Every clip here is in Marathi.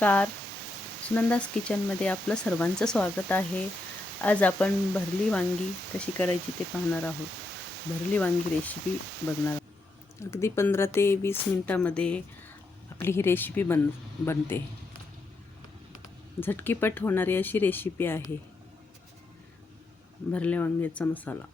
नमस्कार. सुनंदास किचनमध्ये आपलं सर्वांचं स्वागत आहे. आज आपण भरली वांगी कशी करायची ते पाहणार आहोत. भरली वांगी रेसिपी बघणार आहोत. अगदी पंधरा ते वीस मिनटामध्ये आपली ही रेसिपी बन बनते. झटकीपट होणारी अशी रेसिपी आहे. भरल्या वांग्याचा मसाला.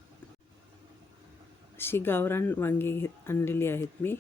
अशी गावरान वांगी घे- आणलेली आहेत मी.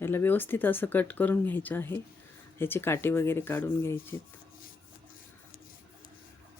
याला व्यवस्थित असं कट करून घ्यायचं आहे. ह्याचे काटे वगैरे काढून घ्यायचे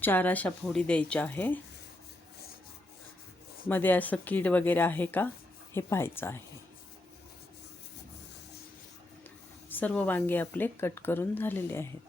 चार अशा फोडी द्यायच्या आहे. मध्ये असं कीड वगैरे आहे का? हे पाहायचं आहे. सर्व वांगे आपले कट करून झालेले आहेत.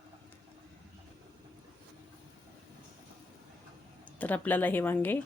तर आपल्याला हे वांगे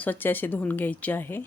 स्वच्छ असे धुवून घ्यायचे आहे.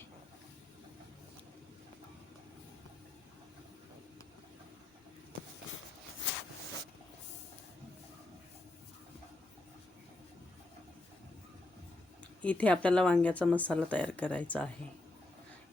इथे आपल्याला वांग्याचा मसाला तयार करायचा आहे.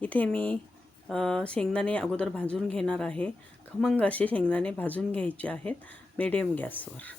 इथे मी शेंगदाणे अगोदर भाजून घेणार आहे. खमंग असे शेंगदाणे भाजून घ्यायचे आहेत मिडियम गॅसवर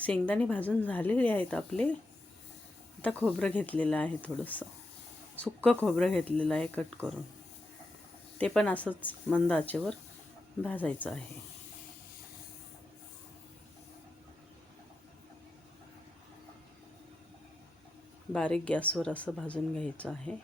शेंगदाणे भाजून झालेले आहेत आपले. आता खोबरं घेतलेलं आहे थोडंसं. सुक्कं खोबरं घेतलेलं आहे कट करून. ते पण असंच मंद आचेवर भाजायचं आहे. बारीक गॅसवर असं भाजून घ्यायचं आहे.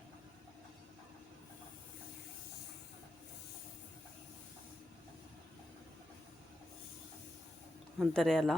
नंतर याला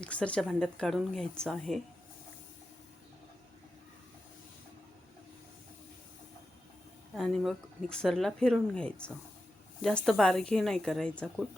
मिक्सरच्या भांड्यात काढून घ्यायचं आहे. आणि मग मिक्सरला फिरून घ्यायचं. जास्त बारीकही नाही करायचा कूट.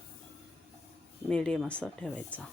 मिडियम असं ठेवायचा.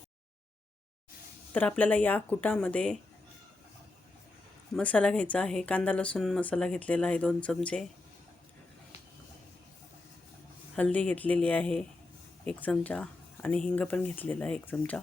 तर आपल्याला या कुटामध्ये मसाला घ्यायचा आहे. कांदा लसूण मसाला घेतलेला आहे दोन चमचे. हल्दी घेतलेली आहे एक चमचा आणि हिंग पण घेतलेला आहे एक चमचा.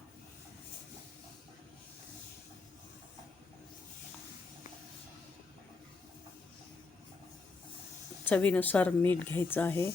चवीनुसार मीठ घ्यायचं आहे.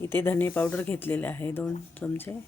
इथे धने पावडर घेतलेले आहे दोन चमचे.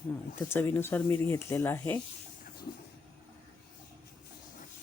इथं चवीनुसार मीठ घेतलेलं आहे.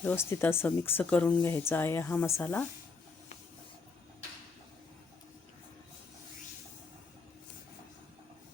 व्यवस्थित असं मिक्स करून घ्यायचा आहे हा मसाला.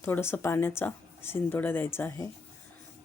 थोडंसं पाण्याचा सिंदोडा द्यायचा आहे.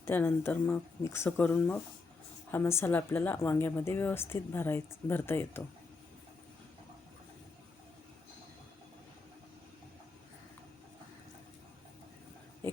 त्यानंतर मग मिक्स करून मग हा मसाला आपल्याला वांग्यामध्ये व्यवस्थित भराय भरता येतो.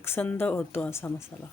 एकसंध होतो असा मसाला.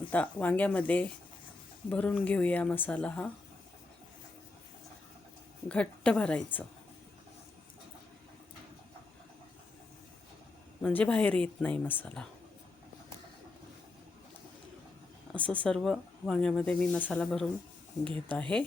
आता वांग्यामध्ये भरून घेऊया मसाला हा. घट्ट भरायचं. म्हणजे बाहेर येत नाही मसाला. असं सर्व वांग्यामध्ये मी मसाला भरून घेत आहे.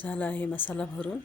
झाला आहे मसाला भरून.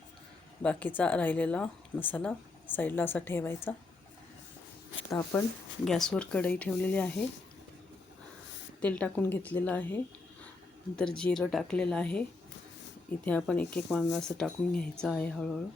बाकीचा राहिलेला मसाला साईडला असा ठेवायचा. आता आपण गॅसवर कढई ठेवलेली आहे. तेल टाकून घेतलेलं आहे. नंतर जिरं टाकलेलं आहे. इथे आपण एक एक वांगं असं टाकून घ्यायचं आहे हळूहळू.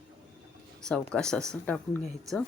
सावकाश असं टाकून घ्यायचं.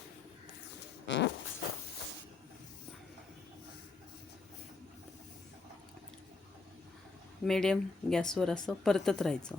मीडियम गॅसवर असं परतत राहायचं.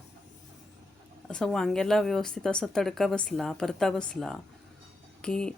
असं वांग्याला व्यवस्थित असा तडका बसला परता बसला की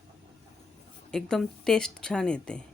एकदम टेस्ट छान येते.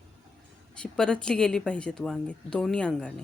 अशी परतली गेली पाहिजेत वांगे दोन्ही अंगाने.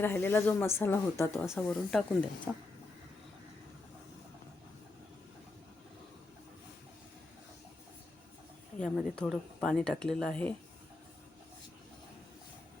राहिलेला जो मसाला होता तो असा वरून टाकून द्यायचा. यामध्ये थोडं पाणी टाकलेलं आहे.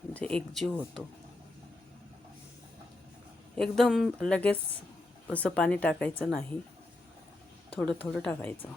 म्हणजे एकजीव होतो. एकदम लगेच असं पाणी टाकायचं नाही. थोडं थोडं टाकायचं.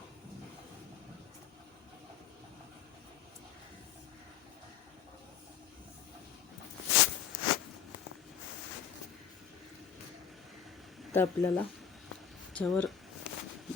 तर आपल्याला त्याच्यावर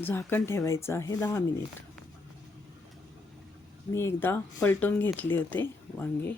झाकण ठेवायचं आहे दहा मिनिट. मी एकदा पलटून घेतली होते वांगे.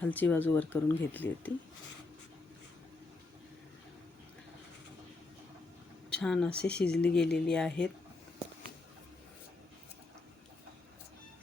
खालची बाजू वर करून घेतली होती. छान असे शिजली गेलेली आहेत.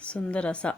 सुंदर असा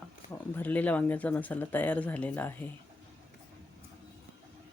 भरलेला वांग्याचा मसाला तयार झालेला आहे.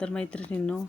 तर मैत्रिणींनो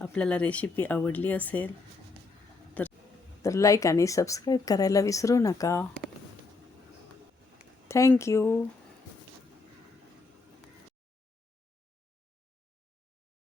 आपल्याला रेसिपी आवडली असेल तर तर लाईक आणि सबस्क्राईब करायला विसरू नका. थँक्यू